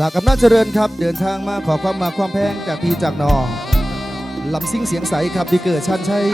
จากอำนาจเจริญครับ เดินทางมาขอความมาความแพงจากพี่จากนองลำซิ่งเสียงใสครับดีเกิดชันชัย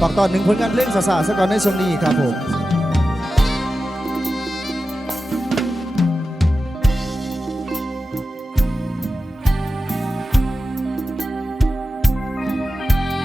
ฝากตอนหนึ่งผลงานเพลงสาสาสก่อนในช่วงนี้ครับผม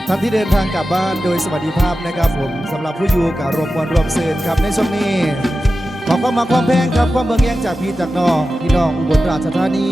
ท่านที่เดินทางกลับบ้านโดยสวัสดิภาพนะครับผมสำหรับผู้อยู่กับรวมวันรวมเซินครับในช่วงนี้ ขอความมาความแพงครับความเมืองแย่งจากพี่จากน้องพี่น้องอุบลราชธานี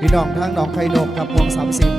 พี่น้องทางหนองไข่นกกับพวงสามสิบ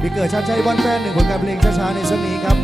พี่เกิดชาติชัยวันแฟนหนึ่งผลงานเพลงช้าๆในช่วงนี้ครับ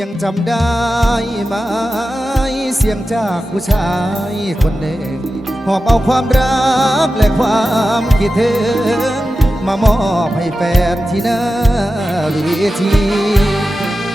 ยังจำได้ไหมเสียงจากผู้ชายคนหนึ่งหอบเอาความรักและความคิดถึง มามอบให้แฟนที่หน้าเวที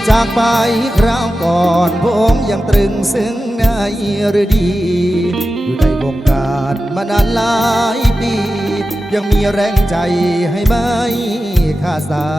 จากไปคราวก่อนผมยังตรึงซึ้งในฤดี อยู่ในวงการมานานหลายปี ยังมีแรงใจให้ไม่ขาดสา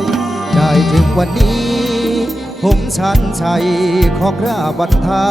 ย ได้ถึงวันนี้ผมชันชัยขอกราบบันทา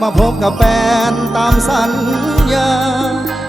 มาพบกับแฟนตามสัญญา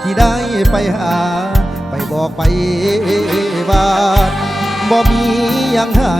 ที่ได้ไปหา บอกไปบ้าบ่มียังให้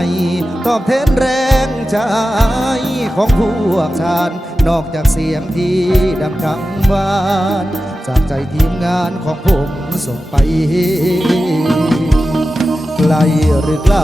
ตอบแทนแรงใจของพวกชานนอกจากเสียงที่ดังกังวานจากใจทีมงานของผมส่งไปไกลหรือไกล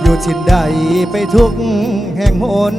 อยู่ชินใดไปทุกแห่งหน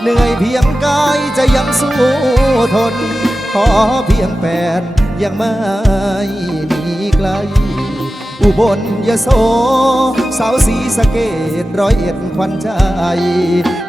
เหนื่อยเพียงกายจะยังสู้ทน ขอเพียงแฟนยังไม่ ไกล อุบลยโสสาวสีสะเกตร้อยเอ็ดควันใจ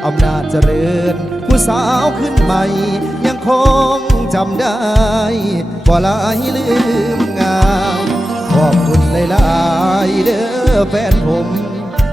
อำนาจเจริญ ผู้สาวขึ้นใหม่ ยังคงจำได้บ่ลายลืมงามขอบคุณหลายๆเด้อแฟนผม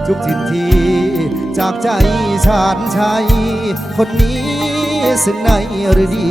ทุกทินทีจากใจชาญชัย คนนี้ ซึ่งในหรือดี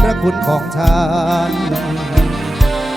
พระคุณของชาญ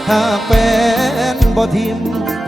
หากแฟนบ่ทิม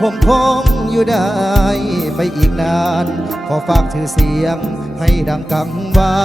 ผมคงอยู่ได้ไปอีกนาน ขอฝากชื่อเสียงให้ดังกังวา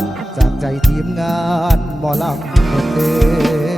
นจากใจทีมงานหมอลำคนเดิ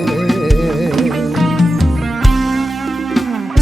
ม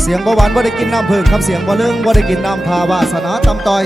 เสียงบ่หวานบ่าได้กินน้ำผึ้งครับเสียงบ่เลื่องบ่าได้กินน้ำพาวาสนาตำต่อย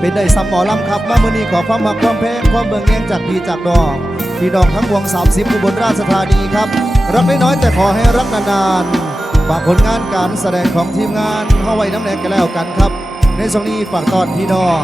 เป็นได้ซ้ำหมอลำครับมามื้อนี้ขอความมักความแพงความเบิ่งแย่งจากพี่จากน้อง พี่น้องทั้งวง 30อุบลราชธานีครับ รักน้อยแต่ขอให้รักนานๆฝากผลงานการแสดงของทีมงานเข้าไว้น้ำแดงกันแล้วกันครับ ในช่วงนี้ฝากตอนพี่น้อง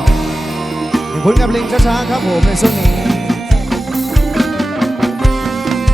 หนึ่งผลงานเพลงช้าๆครับผมในช่วงนี้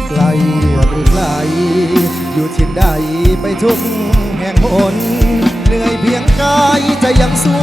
ไกลหรือไกลอยู่ที่ใดไปทุกแห่งหนเหนื่อยเพียงกายจะยังสู้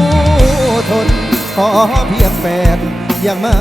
ทนขอเพียงแฟนยังไม่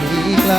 หนีไกล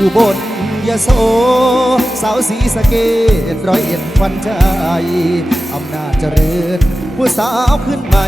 อุบลยโสสาวสีสะเกตร้อยเอ็ดควันใจอำนาจเจริญ ผู้สาวขึ้นใหม่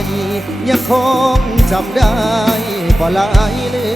ยังคงจำได้บ่ลายเลื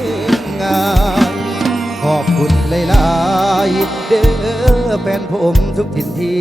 มงานขอบคุณหลายๆเด้อแฟนผมทุกทินที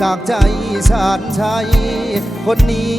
จากใจชาญชัย คนนี้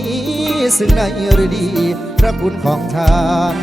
ซึ่งในฤดี พระคุณของทาน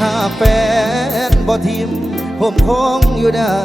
หาแฟนบ่ทิม ผมคงอยู่ได้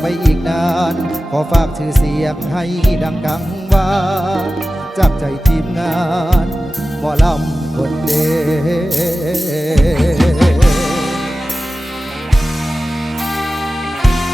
ไปอีกนาน ขอฝากชื่อเสียงให้ดังกังวานจากใจทีมงานหมอลำคนเด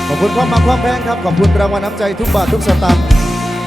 ขอบคุณความมาความแพงครับ ขอบคุณรางวัลน้ำใจทุกบาททุกสตางค์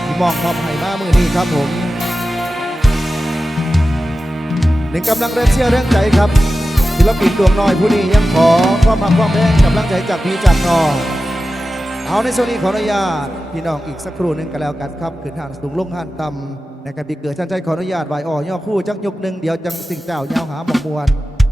ที่มองมอบให้มามือนี้ครับผมหนึ่งกำลังแรงเชียร์แรงใจครับ ศิลปินดวงน้อยผู้นี้ยังขอความมาความแพงกำลังใจจากพี่จากน้องเอาในช่วงนี้ขออนุญาตพี่น้องอีกสักครู่หนึ่งกันแล้วกันครับขึ้นหานสูงลงหานต่ำนะครับดีเกิดชันใจขออนุญาตไหวอ่อย่อคู่จักยกหนึ่งเดี๋ยวจังสิ่งเจ้ายาวหาหมอกมวล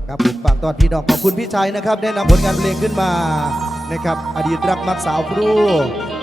ครับผมฝากตอนพี่น้องขอบคุณพี่ชัยนะครับได้นำผลงานเพลงขึ้นมานะครับอดีตรักมักสาวครู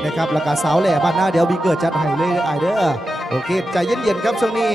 นะครับแล้วก็สาวแหล่บ้านหน้าเดี๋ยวมีเกิดจัดให้เลยไอเด้อโอเคใจเย็นๆครับช่วงนี้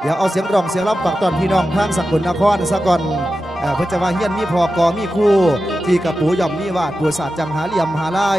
เดี๋ยวเอาเสียงร้องเสียงรับฝากตอนพี่น้องทางสกลนครสะก่อน เพื่อจะว่าเฮียนมีพอกอมีคู่ ที่กับปูย่อมมีวาดปูศาสตร์จังหาเหลี่ยมหาไล่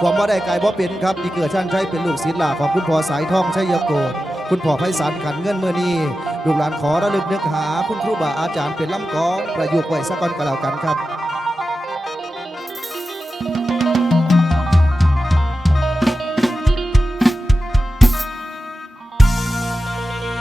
ความว่าได้ไกลบ่เป็นครับที่เกิดชันชัยเป็นลูกศิษย์หล่าของคุณพ่อสายทองชัยโกดคุณพ่อไพศาลขันเงินเมื่อนี้ลูกหลานขอระลึกนึกหา คุณครูบาอาจารย์เป็นลำกองประยุกต์ไว้สักก่อนก็แล้วกันครับ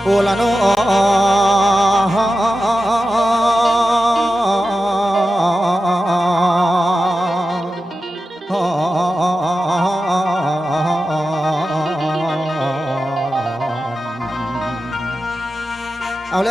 โอลาโน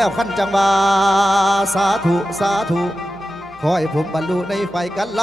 แล้วขั้นจังหวาสาธุ สาธุ ขอให้ผมบรรลุในไฟกันล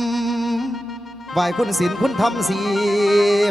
ำไหวคุณศิลคุณธรรมสี่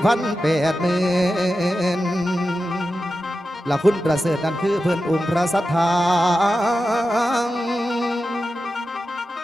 พันแปดหมื่นละคุณประเสริฐนั่นคือเพื่อนองค์พระสัทธา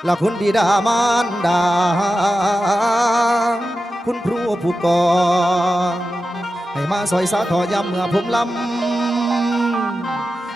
ละคุณบิดามารดา คุณครูผู้กองให้มาซอยสาทอยำเมื่อผมลำ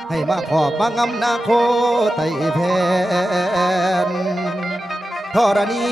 ให้มาขอบมางำนาโคไตแผ่นธรณี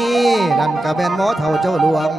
นั่นกะแม่นหมอเท่าเจ้าหลวง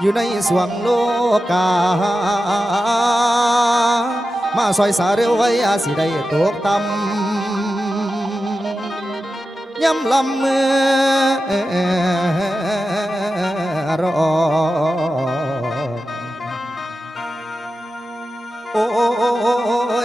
อยู่ในสวงโลกา มาซอยสาเร็วไว้อาสิได้ตกต่ำย้ำลำมือรอ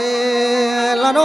ยละโน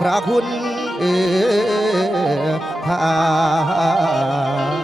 พระคุณเอทาน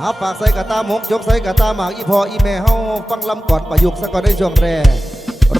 หาปากใส่กะตาหมกยกใส่กะตาหมากอีพออีแม่เฮาฟังลำก่อนประยุกต์สักก่อนในช่วงแรก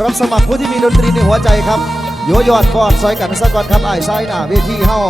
รับสมัครผู้ที่มีดนตรีในหัวใจครับโยยอดกอดซอยกันสักก่อนครับไอ้ายซ้ายหน้าเวทีเฮา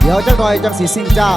เดี๋ยวจักหน่อยจังสีสิ่งเจ้า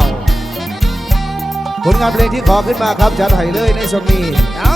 ผลงานเพลงที่ขอขึ้นมาครับจัดให้เลยในช่วงนี้เอา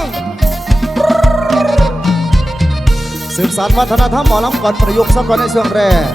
สืบสานวัฒนธรรมหมอลำก่อนประยุกต์สักก่อนในช่วงแรก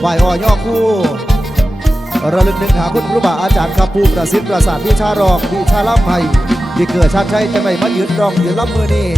ไหวอ่อย่อคู่ระลึกนึกหาคุณครูบาอาจารย์ครับผู้ประสิทธิ์ประสาทวิชารอกวิชาล่ำไห้ที่เกิดชาติชัยจะไม่มายืนรองยืนล่ำมือนี่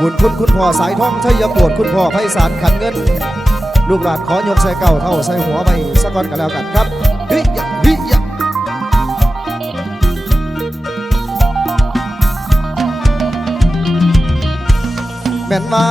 บุญคุณคุณพ่อสายทองชัยปวดคุณพ่อไพศาลขันเงิน ลูกหลานขอยกใส่เก่าเท่าใส่หัวไปสักก่อนกันแล้วกันครับ แม่นว่า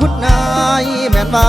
พุทธนายแม่นว่า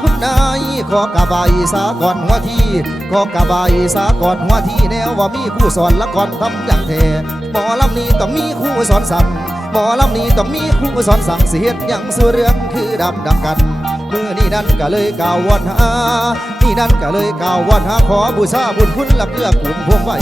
พุทธนายขอกระบายสาก่อนหัวที่ขอกระบายสาก่อนหัวที่แนวว่ามีคู่สอนละก่อนทำอย่างแท้หมอลำนี้ต้องมีคู่สอนสั่งหมอลำนี้ต้องมีคู่สอนสั่งเสียดอย่างสุเรื่องคือดำดำกัน มือนี่นั่นก็เลยกาววอนหา นี่นั่นก็เลยกาววอนหาขอบูชาบุญคุณหละเกื้อกูลพวงไว้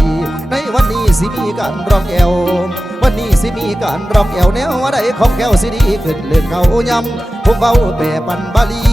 ในวันนี้สิมีการร้องแอววันนี้สิมีการร้องแอวแนวอะไรของแก้วสิดีขึ้นเลื่อนเขายำผมเบาแปรปันบาลี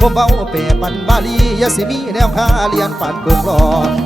ผมเบาแปรปันบาลียาสิมีแนวคาเลียนปันกุงรอ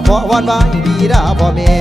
เพราะวันไว้บีดาพ่อแม่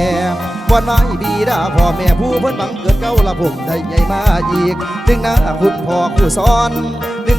วันไว้บีดาพ่อแม่ผู้เพิ่นบังเกิดเก้าละผมได้ใหญ่มาอีกดึงหน้าคุณพ่อผู้สอน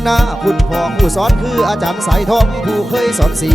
หน้าคุณพ่อผู้สอนคืออาจารย์สายทองผู้เคยสอนสี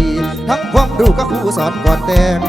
ทั้งความรู้กับผู้สอนก่อนแต่ง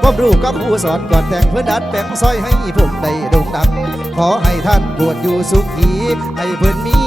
ความรู้กับผู้สอนก่อนแต่งเพื่อดัดแปลงซอยให้ผมได้โด่งดังขอให้ท่านบวชอยู่สุขีให้เพื่อนมี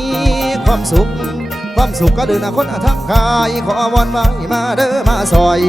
ความสุข ความสุขก็เดินคนทั้งกาย ขอวอนไว้มาเด้อมาซอย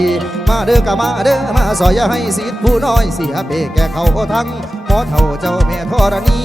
มาเด้อกะมาเด้อมาซอยอย่าให้สิทธิ์ผู้น้อยเสียเปแก่เขาทั้ง อเท่าเจ้าแม่ธรณี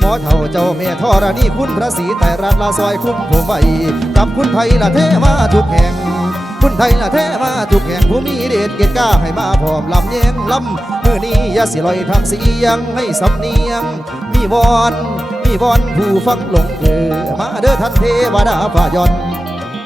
หมอเท่าเจ้าแม่ธรณีคุณพระศรีแต่รัตนละซอยคุ้มผมไว้กับคุณไทยละเทมาทุกแห่งคุณไทยละแท้มาทุกแห่งผู้มีเดชเกียรติกล้าให้มาพร้อมลำแยงลำมือนี้อย่าสิลอยทางเสียงให้สำเนียง มีวอนมีวอนผู้ฟังหลงเออมาเด้อท่านเทวดาฝ่ายอน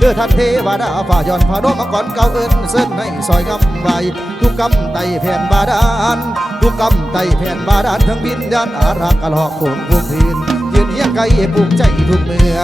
เด้อท่านเทวดาฝ่าย้อนพาโนมาก่อนเก่าเอินเส้นให้ซอยงำไวทุกกำไตแผ่นบาดาลทุกกำไตแผ่นบาดาลทั้งบินดานอารักกะหลอกโขงภูมิพื้นยืนเฮียงไกลปลูกใจทุกเมื่อ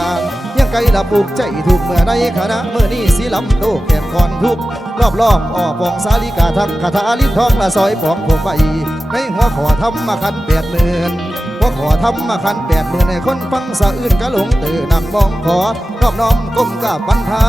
ยังไกลละปลูกใจถูกเมื่อใดคณะเมื่อนี้สีลำโตแก่นก่อนทุกรอบรอบอ้อปองสาลิกาทักคาถาลิ้นทองละซอยปองผมไปในหัวขอทำมาคันแปดหมื่น หัวขอทำมาคันแปดหมื่นในคนฟังสะอื้นกะหลงตื่นนั่งมองขอนอบน้อมก้มกราบบรรทา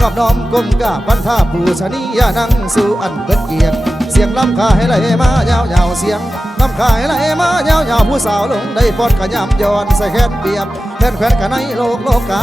นอบน้อมก้มกราบบรรทาผู้ชนียานั่งสู่อันเบิดเกียรติ เสียงลำคาให้ไหลมายาวยาวเสียงลำคาให้ไหลมายาวยาวผู้สาวลงได้ปอดขยำย้อนใส่แขนเปียบแขนแขวนกันในโลกโลกา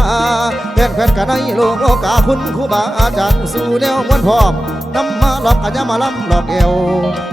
แขนแขวนกันในโลกโลกาคุณครูบาอาจารย์สู่แนวมวลพร้อมนำมาหลอกกันยามาลำหลอกเอว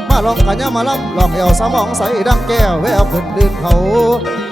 มาหลอกันยามาลำหลอกเอวสมองใสดังแก้วแววขึ้นลื่นเขา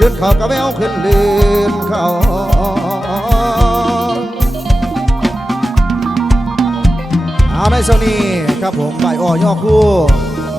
ลื่นเขากระแววขึ้นลื่นเขา เอาในช่งนี้ครับผมใบอ่อย่อคู่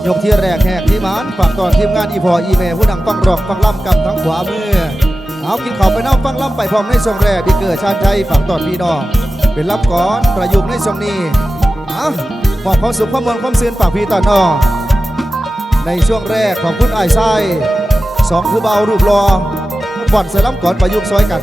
ยกที่แรกแหกที่มานฝากตอนทีมงานอีพออีเมผู้ดังฟังรอกฟังล่ำกำทั้งขวามือเอากินข้าวไปน้ำฟังล่ำไปพร้อมในช่วงแรกที่เกิดชาญชัยฝากตอนพี่น้องเป็นรับก่อนประยุกต์ในช่งนี้เอามอบความสุขความมวลความซื่นฝากพี่ต่อน้องในช่วงแรกของคุณไอ้ายไส้สองผู้เบารูปรอบ่อนเสลัมก่อนประยุกต์ซอยกัน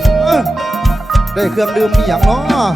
ได้เครื่องดื่มมีอย่างเนาะ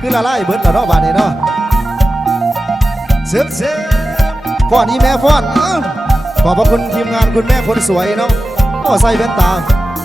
คือละลายเบิร์ดละเนาะบาดนี้เนาะ เสียบเสียบฟ้อนนี้แม่ฟ้อนอขอบพระคุณทีมงานคุณแม่คนสวยเนาะโอ้ใส่แว่นตา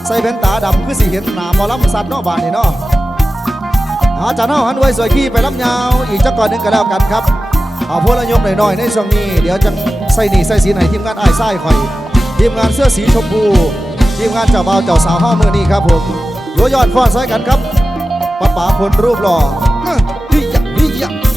ใส่แว่นตาดำคือสิเห็นหนามอลำสัตว์เนาะบาดนี้เนาะอาจารย์เฮาหันไว้สวยขี้ไปลำยาว อีกจักก่อนหนึงก็แล้วกันครับเอาพวกเรายกหน่อยๆในช่วงนี้ เดี๋ยวจะใส่หนีใส่สีไหนทีมงานไอ้ายไส้ข่อย ทีมงานเสื้อสีชมพู ทีมงานเจ้าบ่าวเจ้าสาวห้ามือนี้ครับผมโยยอดฟ้อนใส่กันครับป้าป๋าคนรูปหล่ออื้อฮิยะฮิยะ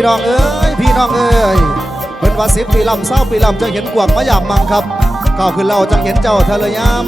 พี่น้องเอ้ยพี่น้องเอ้ยเป็นว่าสิบปีลำเศร้าปีลำจะเห็นกวางมะยามมังครับก้าวขึ้นเราจะเห็นเจ้าทะเลยาม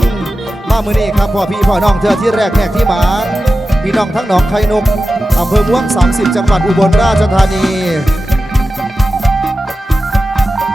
มามือนี้ครับพ่อพี่พ่อน้องเธอที่แรกแหกที่หมานพี่น้องทั้งหนองไข่นกอำเภอม่วง 30 จังหวัดอุบลราชธานี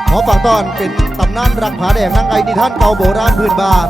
ขอฝากตอนเป็นตำนานรักผาแดงนั่งไอนิท่านเก่าโบราณพื้นบ้าน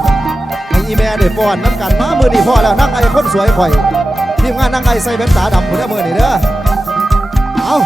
ให้อีแม่ได้ป้อนน้ำกันมามือนี่พ่อแล้วนั่งไอคนสวยข่อยทีมงานนั่งไอใส่แว่นตาดำคนละมือนี่เด้อเอา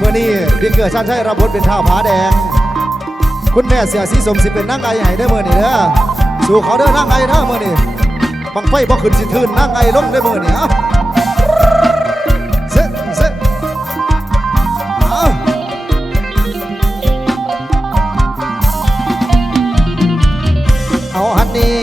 เมื่อนี้พี่เกิดชันชัยรับบทเป็นท้าวผาแดง คุณแม่เสียสีสมสิเป็นนั่งไอใหญ่ได้อมือนี่เด้อสู่เขาเด้อนั่งไอเด้อมือนี่บังไฟบ่ขึ้นสิทื่นนั่งไงลงได้เมื่อนี่ฮะเซ็เซ็เอาเอาฮันนี่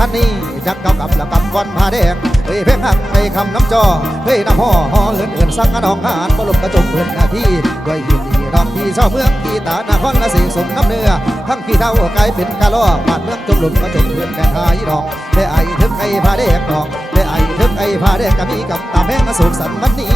ฮันนี่จักเก่ากับละกับก้อนผ้าแดง เฮ้ยเพ่งหังในคำน้ำจอเฮ้ยน้ำห่อห่อเอินเอินสังกระดองหานบลมกระจกเอินหน้าที่ด้วยยินดีดอกที่ชาวเมืองกีตานาคอนนาสีสมน้ำเนื้อทั้งขี้เท่ากลายเป็นกะล้อบาดเมืองจมหลุมกระจกเพื่อนแก่ทายดอกได้ไอถึงไอผ้าแดงดอกได้ไอถึงไอผ้าแดงกะมีกับตาแม่งมาสุขสันต์วันนี้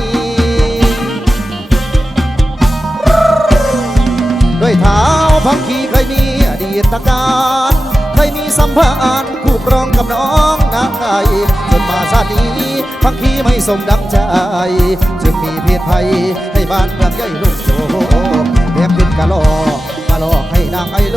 ด้วยเท้าพังคีเคยมีอดีตการ ยมีสัมพันธ์คู่ครองกับน้องนางไอจนมาชาตินี้พังคีไม่สมดังใจ จึงมีเพศภัยให้บ้านเมืองใหญ่ลุกโชกแถมเป็นกะลอมาหลอกให้นางไอล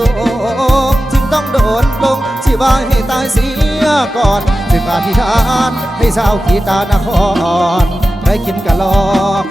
งจึงต้องโดนลงชีวาให้ตายเสียก่อนจึงอธิษฐานให้ชาวขีตานครได้กินกะลอ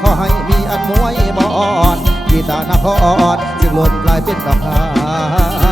ขอให้มีอันมวยบอนกีตานครจึงล่นกลายเป็นดอกหา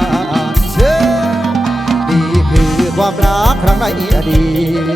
ความรักครั้งในอดี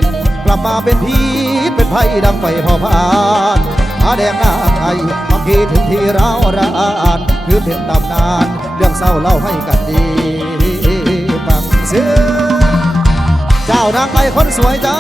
ตกลับมาเป็นพีเป็นไผ่ดังไฟเผาพานหาแดงนางไอบางทีถึงที่เรารานคือเป็นตำนานเรื่องเศร้าเล่าให้กันดีฟังเสียเจ้านางไอคนสวยจ้า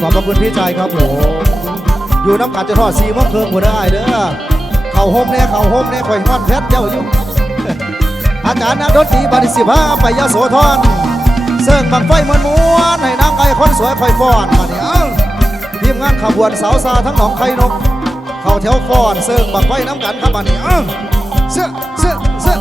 ขอบพระคุณพี่ชายครับผมอยู่น้ำกัดจะทอดสีม่วงเคืองหัวได้เด้อเข่าห่มเนี่ยเข่าห่มเนี่ยข่อยฮอนเพชรเจ้าอยู่ อาจารย์นักดนตรีบาริสิบห้าไปยโสธรเสิ่งบังไฟมวนมวนให้นางไก่คนสวยคอยฟ้อนมาเนี่ยทีมงานขบวนสาวซาทั้งหนองไข่นก เข้าแถวฟ้อนเสิ่งบังไฟน้ำกันครับมาเนี่ยเสื้อเสื้อเสื้อ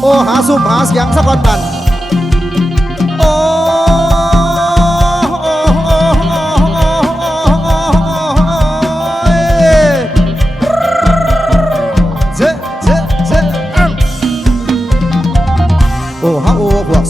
โอ้หาซุ่มหาเสียงสักคนกัน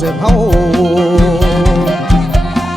เสือเฮา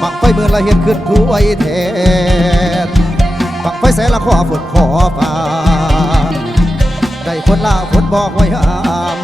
บังไฟเมื่อละเห็นขึ้นถ้วยแทนบังไฟแสละขอฝนขอฟ้าได้คนลาฝนบอกไว้ห้าม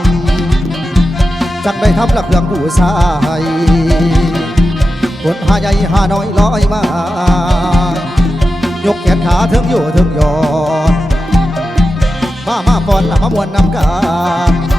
จักได้ทำละเครื่องผู้ชายกดหาใหญ่หาน้อยลอยมายกแขนขาเทิงอยู่เทิงยอดมามาปอนละมามวนนำกัน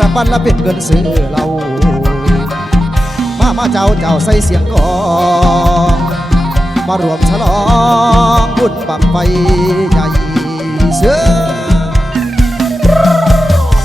รางวัลและเป็นเงินซื้อเรามามาเจ้าเจ้าใส่เสียงกองมารวมฉลองบุญบังไฟใหญ่เสือ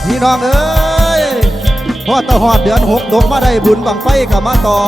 พี่น้องเอ้ยพอตะหอดเดือนหกดกมาได้บุญบังไฟกับมาต่อ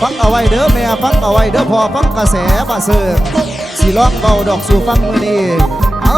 ฟังเอาไว้เด้อแม่ฟังเอาไว้เด้อพ่อฟังกระแสบาเสือสิร้องเบาดอกสู่ฟังมือนี้เอ้า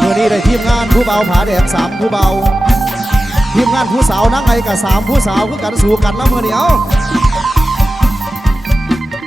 มือนี้ได้ทีมงานผู้เบาผาแดงสามผู้เบา ทีมงานผู้สาวนั่งไงกับสามผู้สาวคือกันสู่กันแล้วเมื่อนี้เอ้า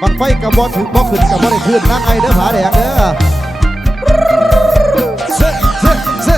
บังไฟกับบอถึงบอขึ้นกับบอได้ขึ้นนั่งไงเด้อผาแดงเด้อเซ่เซ่เซ่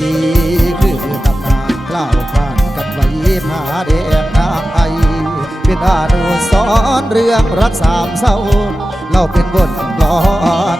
นี่คือตำนานกล่าวขานกันไว้ผาแดงนางไอเป็นอนุสรเรื่องรักสามเศร้า เราเป็นบทกลอน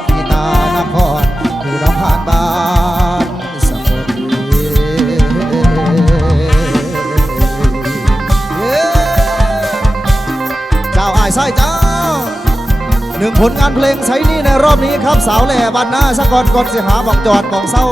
หนึ่งผลงานเพลงใช้นี่ในรอบนี้ครับสาวแหล่บ้านหน้าสะกอนก่อนเสียหาบอกจอดบอกเศร้า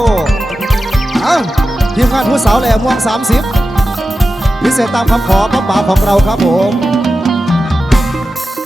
อะทีมงานผู้สาวแหล่ม่วง 30 พิเศษตามคำขอพระป่าของเราครับผม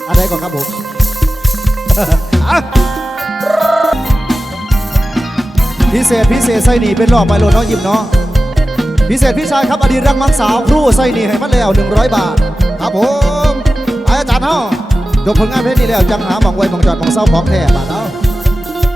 อะไรก่อนครับผมพิเศษพิเศษไส้หนีเป็นรอบไปโลดน้องยิ้มเนาะพิเศษพี่ชายครับอดีตรักมักสาวครูไส้หนีให้มันแล้ว 100 บาท ครับผมอาจารย์เฮา จบผลงานเพลงนี้แล้วจังหาหมองไว้หมองจอดหมองเศร้าของแท้บาทเนาะ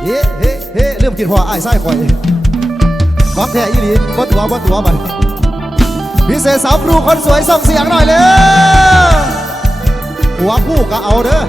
เฮ้เฮ้เฮ้เริ่มกินพอไอ้ไส้ข่อยของแท้อีหลีบ่ตัวบ่ตัวบัดพิเศษสาวครูคนสวยส่งเสียงหน่อยเลยหัวคู่ก็เอาเด้อ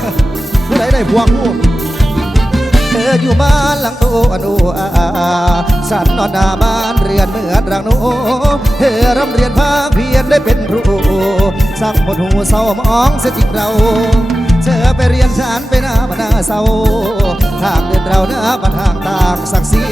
ผู้ใดได้หัวคู่เธออยู่บ้านหลังโตอันโออาอาฉันนอนหน้าบ้านเรือนเหมือนรังโนเธอร่ำเรียนภาคเพียนได้เป็นครู สักหมดหูเศร้ามองเสียจริงเราเธอไปเรียนฉันไปหน้าบ้านนาเศร้าทางเดินเราหน้าบ้านทางต่างศักดิ์ศรี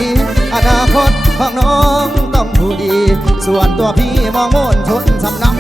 อนาคตของน้องต้องผู้ดี ส่วนตัวพี่มองมนชนสำนัก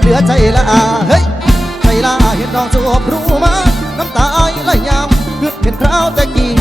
เหลือใจละอาเฮ้ยใจลาเห็นน้องจูบรู้มาน้ำตาไอ้ไหลยามนึกเห็นคราวแต่กี้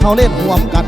เขาเล่นห่วมกัน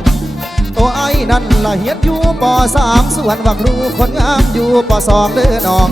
ตัวไอ้นั่นละเหียนอยู่ปอสามส่วนว่าครูคนงามอยู่ปอสองเด้อน้อง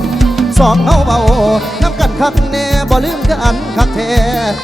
สองเฮาเบาน้ำกันคักแน่บ่ลืมกันคักแท้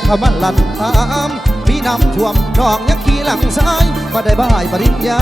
ถ้ามันลั่นตามพี่น้ำท่วมน้องยังขี่หลังซ้ายมาได้บ่ายปริญญา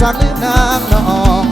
สากลืมนางน้อง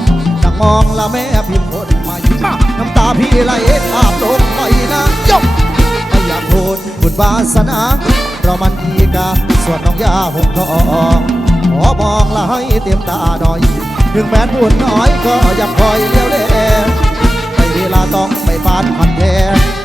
นังมองละแม่พิมพ์คนมายิ้มมาน้ำตาพี่ไหลอาบลงไปนะยกไม่อยากพูดบุญวาสนาเรามันอีกาส่วนน้องยาหงทองขอมองละให้เต็มตาหน่อย ถึงแม้บุญน้อยก็ยังคอยเลี้ยวแลไป เวลาต้องไปปานพันแท้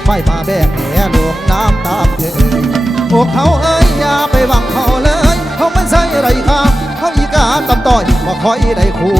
ไม่มาแบกแหลวงน้ำตามเธอพวกเขาเอ้ยอย่าไปหวังเขาเลย เขาไมันใช่ไรข้าเขาอีกาตำต้อยมาคอยได้คู่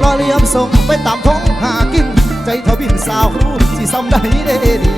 รอเลียมส่งไปตามท้องหากิน ใจเทบินสาวครูสิซ้ำได้เด้ดี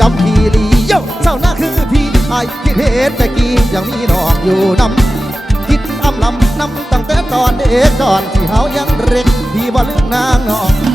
ดำพีลีโยเจ้าหน้าคือพี่ไอคิดเหตุแต่กี้ยังมีนองอยู่นำคิดอำลำนำตั้งแต่ตอนเด็กตอนที่เฮายังเร็กพี่บ่ลืมนางนอง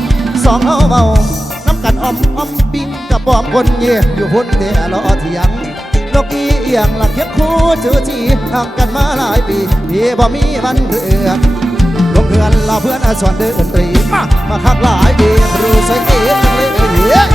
สองเฮาเมาน้ำกันอ้อมอ้อมปิ้งกับปอมคนเย่อยู่พุ่นแต่รอเถียงนกอีเอียงหลักเคียบคู่จือจีห่างกันมาหลายปีพี่บ่มีวันเรือลงเพื่อนลาเพื่อนอาสอนเดินตรีมามาคักหลายดีรู้ใส่เกตจังเลยเอ้ย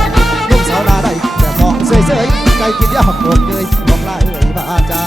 ลูกสาวนาได้แต่มองเสยๆใจกินยาปวดเกยบอกลาเอ่ยบาจา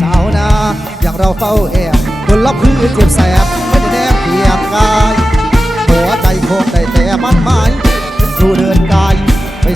สาวนาอย่างเราเฝ้าแอบคนรับคือเจ็บแสบ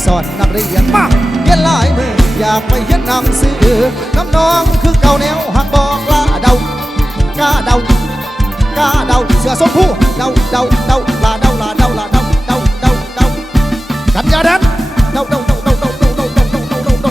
สอนนักเรียนมาเย็นหลายมืออยากไปเห็นหนังสือน้ำน้องคือเก่าแนวหักบอกลาเดากาเดากาเดาเสือสมผู้เดาเดาเดาลาเดาลาเดาลาเดาเดาเดาเดากันยาดันเดาเดาเดาเดาเดาเดาเดาเดาเดาเดาเดาเดา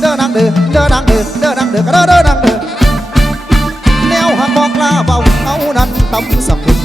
เดินนางเดินเดินนางเดินเดินนางเดินก็เดินเดินนางเดินแนวหักบอกลาเบาเอานั้นตำสับคุณ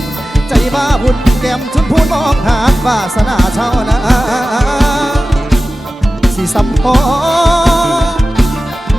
ใจบ้าบุญแก้มชุนพูนมองหาวาสนาชาวนา สิสัมพอ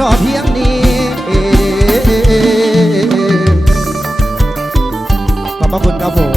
นอเพียงนี้ขอบพระคุณครับผม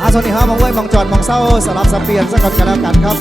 อาสวัสดีครับมองไว้มองจอดมองเศร้าสลับสับเปลี่ยนสักกันกันแล้วกันครับ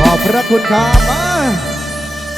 ขอบพระคุณครับมา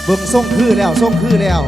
เบิ่งส่งคือแล้วส่งคือแล้ว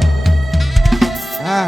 อ่า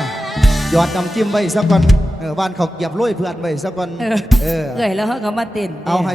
หยอดน้ำจิ้มไว้สักวันเออบ้านเขาเก็บร้อยเพื่อนไว้สักวันเออเออเอ่ยแล้วเขาก็มาเต้นเอาให้